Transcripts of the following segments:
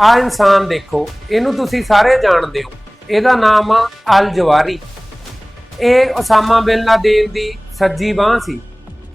ਆ ਇਨਸਾਨ ਦੇਖੋ, ਇਹਨੂੰ ਤੁਸੀਂ ਸਾਰੇ ਜਾਣਦੇ ਹੋ। ਇਹਦਾ ਨਾਮ ਆ ਅਲ ਜਵਾਰੀ। ਇਹ ਉਸਾਮਾ ਬਿਨ ਲਾਦੇਨ ਦੀ ਸੱਜੀ ਬਾਹ ਸੀ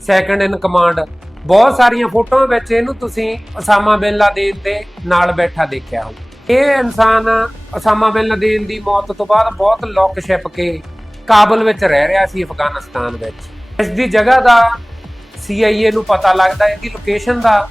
ਸੈਕੰਡ ਇਨ ਕਮਾਂਡ ਬਹੁਤ ਸਾਰੀਆਂ ਫੋਟੋਆਂ ਵਿੱਚ ਇਹਨੂੰ ਤੁਸੀਂ ਉਸਾਮਾ ਬਿਨ ਲਾਦੇਨ ਦੇ ਨਾਲ ਬੈਠਾ ਦੇਖਿਆ ਹੋ ਇਹ ਇਨਸਾਨ ਉਸਾਮਾ ਬਿਨ ਲਾਦੇਨ ਦੀ ਮੌਤ ਤੋਂ ਬਾਅਦ ਬਹੁਤ ਲੁੱਕ ਛਿਪ ਕੇ ਕਾਬਲ ਵਿੱਚ ਰਹਿ ਰਿਹਾ ਸੀ ਅਫਗਾਨਿਸਤਾਨ ਵਿੱਚ। ਇਸ ਦੀ ਜਗ੍ਹਾ ਦਾ CIA ਨੂੰ ਪਤਾ ਲੱਗਦਾ, ਇਹਦੀ ਲੋਕੇਸ਼ਨ ਦਾ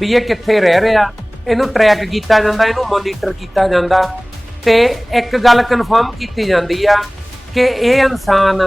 ਵੀ ਇਹ ਕਿੱਥੇ ਰਹਿ ਰਿਹਾ। ਇਹਨੂੰ ਟਰੈਕ ਕੀਤਾ ਜਾਂਦਾ, ਇਹਨੂੰ ਮੋਨੀਟਰ ਕੀਤਾ ਜਾਂਦਾ ਤੇ ਇੱਕ ਗੱਲ ਕਨਫਰਮ ਕੀਤੀ ਜਾਂਦੀ ਆ ਕਿ ਇਹ ਇਨਸਾਨ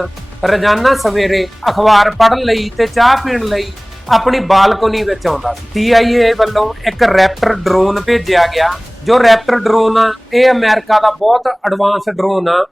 ਰੋਜ਼ਾਨਾ ਸਵੇਰੇ ਅਖਬਾਰ ਪੜ੍ਹਨ ਲਈ ਤੇ ਚਾਹ ਪੀਣ ਲਈ ਆਪਣੀ ਬਾਲਕੋਨੀ ਵਿੱਚ ਆਉਂਦਾ ਸੀ। CIA ਵੱਲੋਂ ਇੱਕ ਰੈਪਟਰ ਡਰੋਨ ਭੇਜਿਆ ਗਿਆ, ਜੋ ਰੈਪਟਰ ਡਰੋਨ ਆ, ਇਹ ਅਮਰੀਕਾ ਦਾ ਬਹੁਤ ਐਡਵਾਂਸ ਡਰੋਨ ਆ,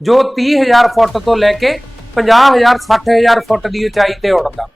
ਜੋ 30000 ਫੁੱਟ ਤੋਂ ਲੈ ਕੇ 50000 60000 ਫੁੱਟ ਦੀ ਉਚਾਈ ਤੇ ਉੱਡਦਾ।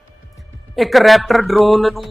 ਇੱਕ ਰੈਪਟਰ ਡਰੋਨ ਨੂੰ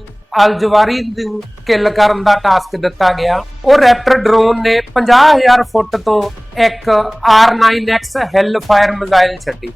ਅਲਜਵਾਰੀ ਨੂੰ ਕਿਲ ਕਰਨ ਦਾ ਟਾਸਕ ਦਿੱਤਾ ਗਿਆ। ਉਹ ਰੈਪਟਰ ਡਰੋਨ ਨੇ 50000 ਫੁੱਟ ਤੋਂ ਇੱਕ R9X ਹਿੱਲ ਫਾਇਰ ਮਿਜ਼ਾਈਲ ਛੱਡੀ।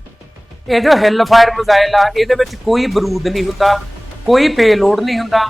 ਇਹ ਜੋ ਹਿੱਲ ਫਾਇਰ ਮਿਜ਼ਾਈਲ ਆ, ਇਹਦੇ ਵਿੱਚ ਕੋਈ ਬਰੂਦ ਨਹੀਂ ਹੁੰਦਾ, ਕੋਈ ਪੇਲੋਡ ਨਹੀਂ ਹੁੰਦਾ।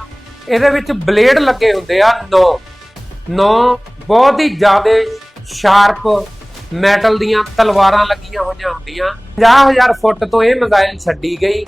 ਇਹਦੇ ਵਿੱਚ ਬਲੇਡ ਲੱਗੇ ਹੁੰਦੇ ਆ 9 9 ਬਹੁਤ ਹੀ ਜ਼ਿਆਦਾ ਸ਼ਾਰਪ ਮੈਟਲ ਦੀਆਂ ਤਲਵਾਰਾਂ ਲੱਗੀਆਂ ਹੋਈਆਂ ਹੁੰਦੀਆਂ। 50000 ਫੁੱਟ ਤੋਂ ਇਹ ਮਿਜ਼ਾਈਲ ਛੱਡੀ ਗਈ।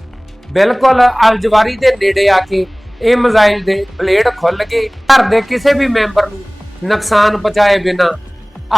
ਬਿਲਕੁਲ ਅਲਜਵਾਰੀ ਦੇ ਨੇੜੇ ਆ ਕੇ ਇਹ ਮਿਜ਼ਾਈਲ ਦੇ ਬਲੇਡ ਖੁੱਲ ਗਏ ਘਰ ਦੇ ਕਿਸੇ ਵੀ ਮੈਂਬਰ ਨੂੰ ਨੁਕਸਾਨ ਪਹੁੰਚਾਏ ਬਿਨਾ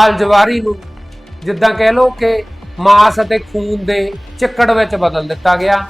ਅਲਜਵਾਰੀ ਨੂੰ ਜਿੱਦਾਂ ਕਹਿ ਲਓ ਕਿ ਮਾਸ ਅਤੇ ਖੂਨ ਦੇ ਚਿੱਕੜ ਵਿੱਚ ਬਦਲ ਦਿੱਤਾ ਗਿਆ,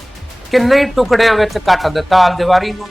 ਕਿੰਨੇ ਹੀ ਟੁਕੜਿਆਂ ਵਿੱਚ ਕੱਟ ਦਿੱਤਾ ਅਲਜਵਾਰੀ ਨੂੰ,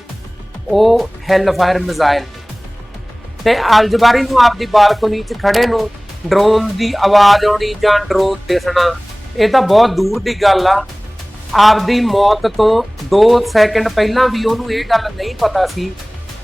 ਉਹ ਹਿੱਲ ਫਾਇਰ ਮਿਜ਼ਾਈਲ ਤੇ ਅਲਜਬਾਰੀ ਨੂੰ ਆਪਦੀ ਬਾਲਕੋਨੀ 'ਚ ਖੜੇ ਨੂੰ ਡਰੋਨ ਦੀ ਆਵਾਜ਼ ਆਉਣੀ ਜਾਂ ਡਰੋਨ ਦਿਸਣਾ, ਇਹ ਤਾਂ ਬਹੁਤ ਦੂਰ ਦੀ ਗੱਲ ਆ। ਆਪਦੀ ਮੌਤ ਤੋਂ 2 ਸੈਕਿੰਡ ਪਹਿਲਾਂ ਵੀ ਉਹਨੂੰ ਇਹ ਗੱਲ ਨਹੀਂ ਪਤਾ ਸੀ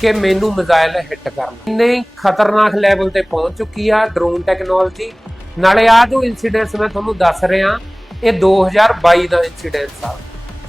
ਕਿ ਮੈਨੂੰ ਮਿਜ਼ਾਈਲ ਹਿੱਟ ਕਰਨਾ। ਇੰਨੇ ਖਤਰਨਾਕ ਲੈਵਲ ਤੇ ਪਹੁੰਚ ਚੁੱਕੀ ਆ ਡਰੋਨ ਟੈਕਨੋਲੋਜੀ ਨਾਲੇ ਆ ਜੋ ਇਨਸੀਡੈਂਟਸ ਮੈਂ ਤੁਹਾਨੂੰ ਦੱਸ ਰਿਹਾ, ਇਹ 2022 ਦਾ ਇਨਸੀਡੈਂਟ ਆ।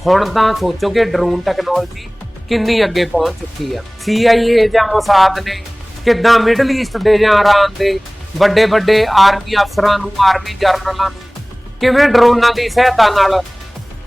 ਹੁਣ ਤਾਂ ਸੋਚੋ ਕਿ ਡਰੋਨ ਟੈਕਨੋਲੋਜੀ ਕਿੰਨੀ ਅੱਗੇ ਪਹੁੰਚ ਚੁੱਕੀ ਆ। CIA ਜਾਂ ਮੋਸਾਦ ਨੇ ਕਿੱਦਾਂ ਮਿਡਲ ਈਸਟ ਦੇ ਜਾਂ ਇਰਾਨ ਦੇ ਵੱਡੇ ਵੱਡੇ ਆਰਮੀ ਅਫਸਰਾਂ ਨੂੰ ਆਰਮੀ ਜਰਨਲਾਂ ਨੂੰ ਕਿਵੇਂ ਡਰੋਨਾਂ ਦੀ ਸਹਾਇਤਾ ਨਾਲ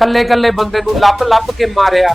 ਕੱਲੇ ਕੱਲੇ ਬੰਦੇ ਨੂੰ ਲੱਭ ਲੱਭ ਕੇ ਮਾਰਿਆ।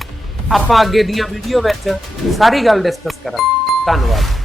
ਆਪਾਂ ਅੱਗੇ ਦੀਆਂ ਵੀਡੀਓ ਵਿੱਚ ਸਾਰੀ ਗੱਲ ਡਿਸਕਸ ਕਰਾਂਗੇ। ਧੰਨਵਾਦ।